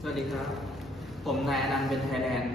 สวัสดีครับ ผมนายอนันต์เป็นไทยแลนด์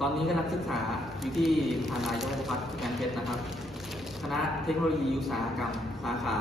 ตอนนี้กำลังศึกษาอยู่ที่มหาลัยราชภัฏกำแพงเพชรนะครับ คณะเทคโนโลยีอุตสาหกรรม สาขา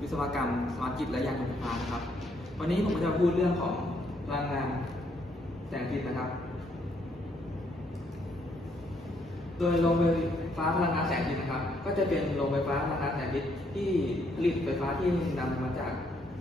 วิศวกรรม สมาร์ทกิจและยานยนต์ไฟฟ้านะครับ วันนี้ผมจะพูดเรื่องของพลังงานแสงอาทิตย์นะครับ โดยโรงไฟฟ้าพลังงานแสงอาทิตย์นะครับ ก็จะเป็นโรงไฟฟ้าพลังงานแสงอาทิตย์ที่ผลิตไฟฟ้าที่นำมาจาก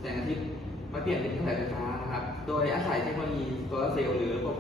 แสงอาทิตย์ มาเปลี่ยนเป็นกระแสไฟฟ้านะครับ โดยอาศัยเทคโนโลยีโซลาร์เซลล์หรือระบบ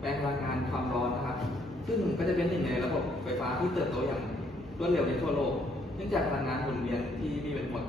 แปลงพลังงานความร้อนนะครับ ซึ่งก็จะเป็นหนึ่งในระบบไฟฟ้าที่เติบโตอย่างรวดเร็วในทั่วโลก เนื่องจากพลังงานหมุนเวียนที่มีเป็นผล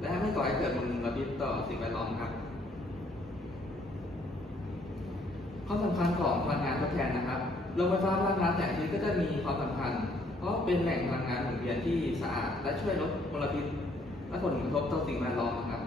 และไม่ก่อให้เกิดมลพิษต่อสิ่งแวดล้อมครับข้อสำคัญของพลังงานทดแทนนะครับโรงไฟฟ้าพลังงานแสงอาทิตย์ก็จะมีความสำคัญ เพราะเป็นแหล่งพลังงานหมุนเวียนที่สะอาด และช่วยลดมลพิษและผลกระทบต่อสิ่งแวดล้อมครับ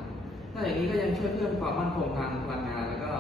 นอกจากนี้ก็ยังช่วยเพิ่มความมั่นคงทางพลังงาน แล้วก็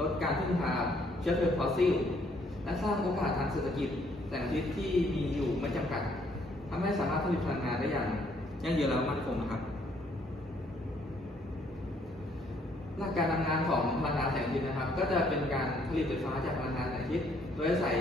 ลดการพึ่งพาเชื้อเพลิงฟอสซิล และสร้างโอกาสทางเศรษฐกิจแสงอาทิตย์ที่มีอยู่ไม่จำกัดทำให้สามารถผลิตพลังงานได้อย่างยั่งยืนและมั่นคงนะครับหลักการทำงานของพลังงานแสงอาทิตย์นะครับ ก็จะเป็นการผลิตไฟฟ้าจากพลังงานแสงอาทิตย์โดยอาศัย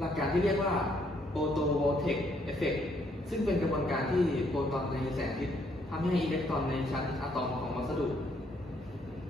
หลักการที่เรียกว่าโ o โตโวเทคเอฟเฟกซึ่งเป็นกระบวนการที่โฟตอนในแสงอาทิตย์ ทำให้อิเล็กตรอนในชั้นอะตอมของวัสดุ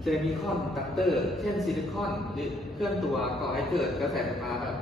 เซมิคอนดักเตอร์ เช่นซิลิคอนหรือเคลื่อนตัวก่อให้เกิดกระแสไฟฟ้าแบบ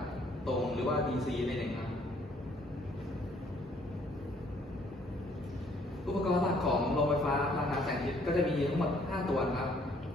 ตรงหรือว่า DC ในหนึ่งครับอุปกรณ์หลักของโรงไฟฟ้าพลังงานแสงอาทิตย์ก็จะมีทั้งหมด 5 ตัวครับ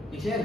อย่างเช่น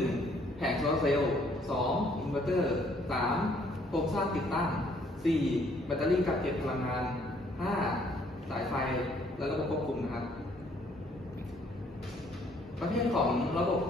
1. แผงโซลาร์เซลล์ 2. อินเวอร์เตอร์ 3. โครงสร้างติดตั้ง 4. แบตเตอรี่กักเก็บพลังงาน 5. สายไฟ และระบบควบคุมนะครับ ประเภท ของระบบ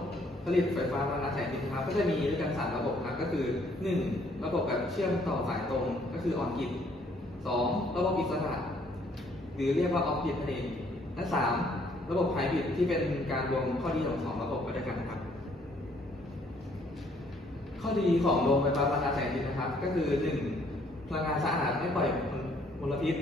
ผลิตไฟฟ้าพลังงานแสงอาทิตย์นะครับก็จะมีด้วยกัน3ระบบครับก็คือ 1. ระบบแบบเชื่อมต่อสายตรงก็คือออนกิด 2. ระบบอิสระ หรือเรียกว่าออฟบิทนั่นเองและสามระบบไฮบริดที่เป็นการรวมข้อดีของสองระบบไว้ด้วยกันครับ ข้อดีของโรงไฟฟ้าพลังงานแสงอาทิตย์นะครับ ก็คือหนึ่งพลังงานสะอาดไม่ปล่อยมลพิษ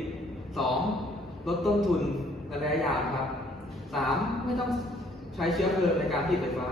สองลดต้นทุนในระยะยาวครับสามไม่ต้อง ใช้เชื้อเพลิงในการผลิตไฟฟ้า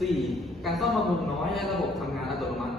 สี่การซ่อมบำรุงน้อยและระบบทำงานอัตโนมัติ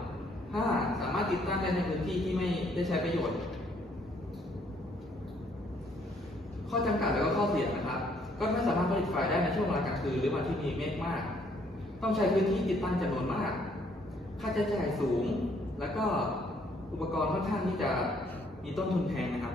ห้าสามารถติดตั้งได้ในพื้นที่ที่ไม่ได้ใช้ประโยชน์ ข้อจำกัดแล้วก็ข้อเสียนะครับ ก็ไม่สามารถผลิตไฟได้ในช่วงเวลากลางคืนหรือวันที่มีเมฆมาก ต้องใช้พื้นที่ติดตั้งจำนวนมาก ค่าใช้จ่ายสูง แล้วก็อุปกรณ์ค่อนข้างที่จะมีต้นทุนแพงนะครับ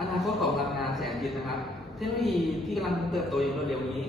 อนาคตของพลังงานแสงอาทิตย์นะครับ เทคโนโลยีที่กำลังเติบโตอย่างรวดเร็วนี้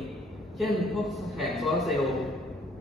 เช่น พวกแผงโซลาร์เซลล์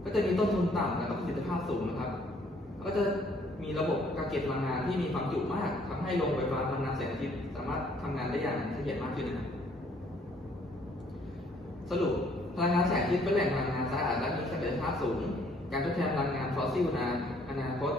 ก็จะมีต้นทุนต่ำและประสิทธิภาพสูงนะครับ ก็จะมีระบบกักเก็บพลังงานที่มีความจุมากทำให้โรงไฟฟ้าพลังงานแสงอาทิตย์สามารถทำงานได้อย่างเสถียรมากขึ้นนะครับสรุปพลังงานแสงอาทิตย์เป็นแหล่งพลังงานสะอาดและมีเสถียรภาพสูง การทดแทนพลังงานฟอสซิลในอนาคต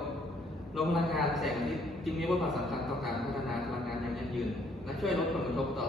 โรงพลังงานแสงอาทิตย์จึงมีบทบาทสำคัญต่อการพัฒนาพลังงานอย่างยั่งยืน และช่วยลดผลกระทบต่อ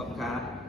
สิ่ง